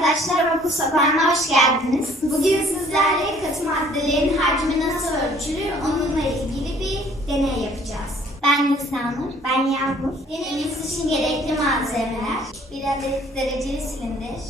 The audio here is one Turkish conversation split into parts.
arkadaşlar okul sokağına hoş geldiniz. Bugün sizlerle katı maddelerin hacmi nasıl ölçülür onunla ilgili bir deney yapacağız. Ben Nisanur, ben Yağmur. Deneyimiz için gerekli malzemeler, bir adet dereceli silindir,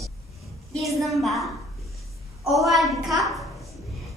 bir zımba, oval bir kap,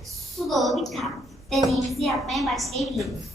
su dolu bir kap. Deneyimizi yapmaya başlayabiliriz.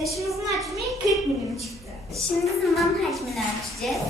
Taşımızın hacmi 40 milim çıktı. Şimdi zımbanın hacmini ölçeceğiz.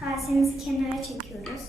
Kasemizi kenara çekiyoruz.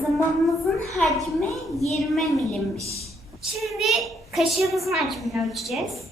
Zımbanımızın hacmi 20 milimmiş. Şimdi kaşığımızın hacmini ölçeceğiz.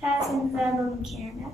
Kasemizi alalım kenara.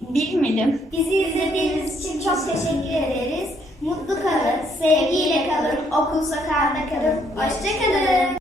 Bir milim. Bizi izlediğiniz için çok teşekkür ederiz. Mutlu kalın, sevgiyle kalın, okul sokağında kalın. Hoşçakalın.